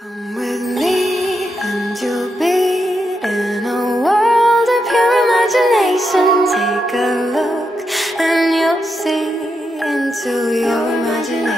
Come with me and you'll be in a world of pure imagination. Take a look and you'll see into your imagination.